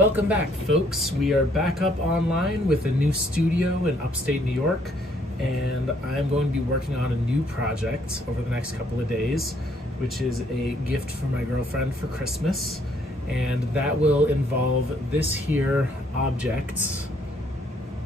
Welcome back, folks. We are back up online with a new studio in upstate New York, and I'm going to be working on a new project over the next couple of days, which is a gift for my girlfriend for Christmas. And that will involve this here object.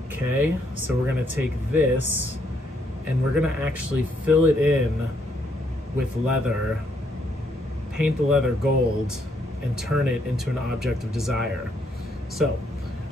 Okay, so we're gonna take this and we're gonna actually fill it in with leather, paint the leather gold, and turn it into an object of desire. So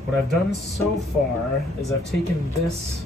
what I've done so far is I've taken this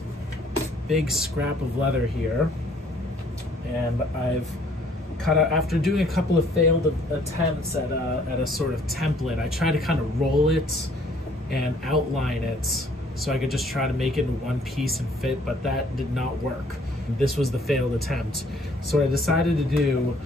big scrap of leather here and I've cut out, after doing a couple of failed attempts at a, at a sort of template, I tried to kind of roll it and outline it so I could just try to make it in one piece and fit, but that did not work. This was the failed attempt. So what I decided to do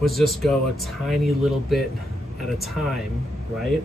was just go a tiny little bit at a time, right?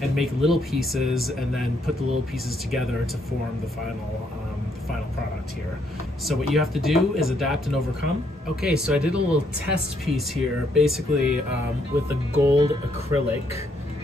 And make little pieces and then put the little pieces together to form the final, um, the final product here. So what you have to do is adapt and overcome. Okay, so I did a little test piece here, basically um, with the gold acrylic.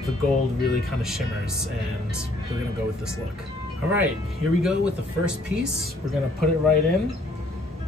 The gold really kind of shimmers and we're gonna go with this look. All right, here we go with the first piece. We're gonna put it right in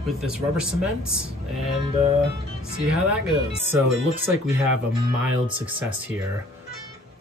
with this rubber cement and uh, see how that goes. So it looks like we have a mild success here.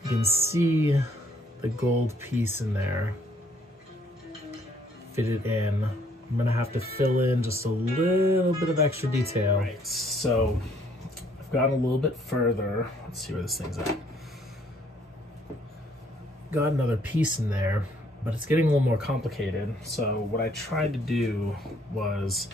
You can see the gold piece in there. Fit it in. I'm gonna have to fill in just a little bit of extra detail. Right, so I've gone a little bit further. Let's see where this thing's at. Got another piece in there, but it's getting a little more complicated. So what I tried to do was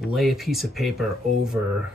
lay a piece of paper over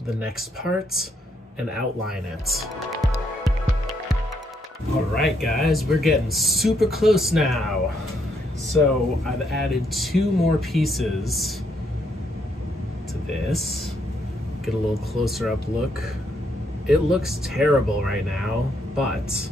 the next parts and outline it. All right, guys, we're getting super close now. So I've added two more pieces to this. Get a little closer up look. It looks terrible right now, but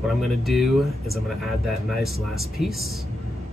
what I'm gonna do is I'm gonna add that nice last piece.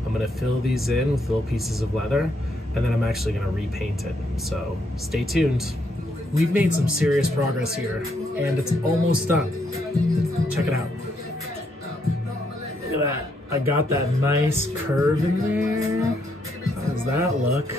I'm gonna fill these in with little pieces of leather and then I'm actually gonna repaint it. So stay tuned. We've made some serious progress here and it's almost done. Check it out. At that. I got that nice curve in there. How does that look?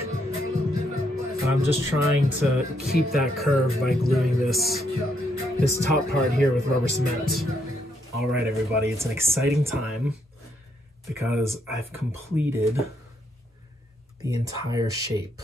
I'm just trying to keep that curve by gluing this, this top part here with rubber cement. All right, everybody, it's an exciting time because I've completed the entire shape,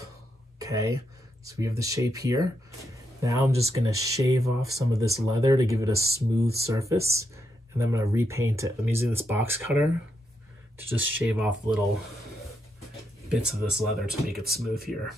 okay? So we have the shape here. Now I'm just gonna shave off some of this leather to give it a smooth surface, and I'm gonna repaint it. I'm using this box cutter to just shave off little bits of this leather to make it smooth here.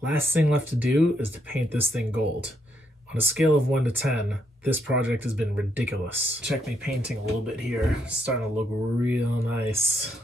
Last thing left to do is to paint this thing gold. On a scale of 1 to 10, this project has been ridiculous. Check me painting a little bit here. It's starting to look real nice.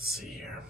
Let's see here.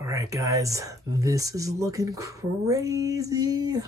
All right, guys, this is looking crazy.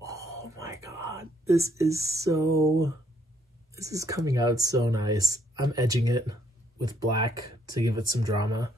Oh my God, this is so this is coming out so nice. I'm edging it with black to give it some drama.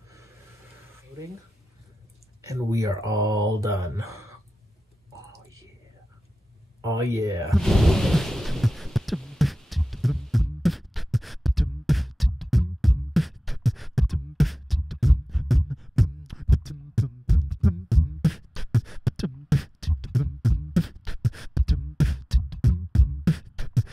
And we are all done. Oh yeah.